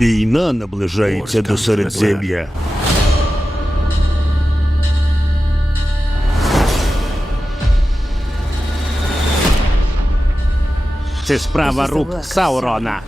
Війна наближається до Середзем'я. Це справа рук Саурона.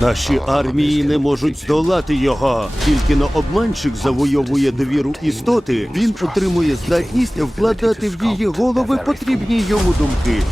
Наші армії не можуть здолати його. Тільки но обманщик завойовує довіру істоти, він отримує здатність вкладати в її голови потрібні йому думки.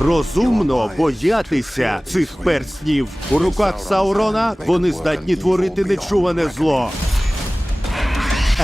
Розумно боятися цих перснів. У руках Саурона вони здатні творити нечуване зло.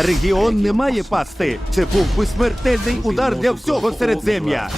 Регіон не має пасти. Це був би смертельний удар для всього середзем'я.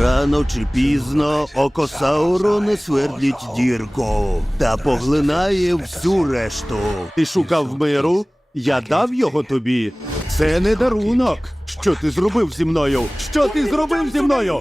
Рано чи пізно око Саурона свердлить дірку та поглинає всю решту. Ти шукав миру? Я дав його тобі. Це не дарунок. Що ти зробив зі мною? Що ти зробив зі мною?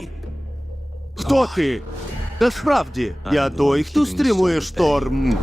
Хто ти? Та справді, я той, хто стримує шторм.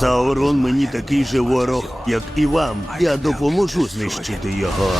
Саурон мені такий же ворог, як і вам. Я допоможу знищити його.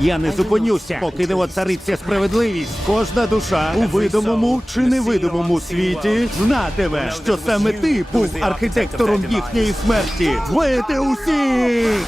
Я не зупинюся, поки не оцариться справедливість. Кожна душа у видимому чи невидимому світі знатиме, що саме ти був архітектором їхньої смерті. Вбити усіх!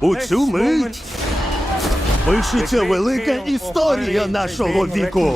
У цю мить пишеться велика історія нашого віку.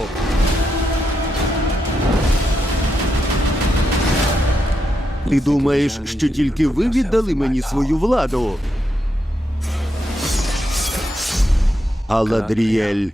Ти думаєш, що тільки ви віддали мені свою владу? Аладріель.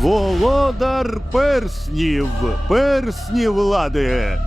Володар перснів, перснів влади.